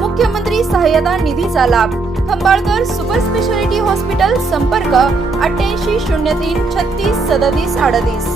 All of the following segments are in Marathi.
मुख्यमंत्री सहाय्यता निधीचा लाभ. खंबाळकर सुपर स्पेशालिटी हॉस्पिटल संपर्क अठ्ठ्याऐंशी शून्य तीन छत्तीस सदतीस अडतीस.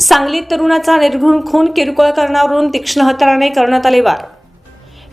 सांगलीत तरुणाचा निर्घुण खून किरकोळ कारणावरून तीक्ष्ण हत्याराने करण्यात आले वार.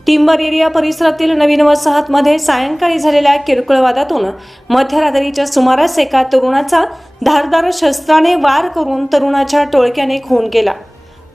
टिंबर एरिया परिसरातील नवीन वसाहतमध्ये सायंकाळी झालेल्या किरकोळ वादातून मध्यरात्रीच्या सुमारास एका तरुणाचा धारदार शस्त्राने वार करून तरुणाच्या टोळक्याने खून केला.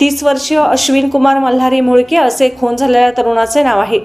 तीस वर्षीय अश्विन कुमार मल्हारी मुळके असे खून झालेल्या तरुणाचे नाव आहे.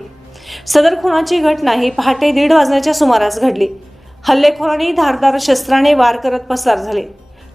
सदर खुनाची घटना ही पहाटे दीड वाजण्याच्या सुमारास घडली. हल्लेखोरांनी धारदार शस्त्राने वार करत पसार झाले.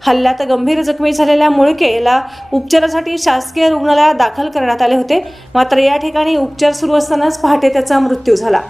हल्ल्यात गंभीर जखमी झालेल्या मुळके याला उपचारासाठी शासकीय रुग्णालयात दाखल करण्यात आले होते. मात्र या ठिकाणी उपचार सुरू असतानाच पहाटे त्याचा मृत्यू झाला.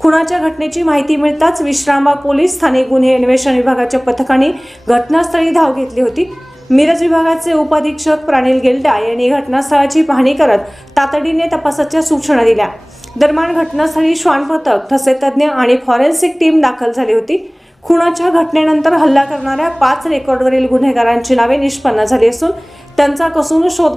खुनाच्या घटनेची माहिती मिळताच विश्रामबाग पोलीस स्थानिक गुन्हे अन्वेषण विभागाच्या पथकाने घटनास्थळी धाव घेतली होती. मिरज विभागाचे उपाधीक्षक प्राणिल गेल्डा यांनी घटनास्थळाची पाहणी करत तातडीने तपासाच्या सूचना दिल्या. दरम्यान घटनास्थळी श्वान पथक ठसे तज्ज्ञ आणि फॉरेन्सिक टीम दाखल झाली होती. खुनाच्या घटनेनंतर हल्ला करणाऱ्या पाच रेकॉर्डवरील गुन्हेगारांची नावे निष्पन्न झाली असून त्यांचा कसून शोध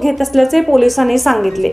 घेत असल्याचे पोलिसांनी सांगितले.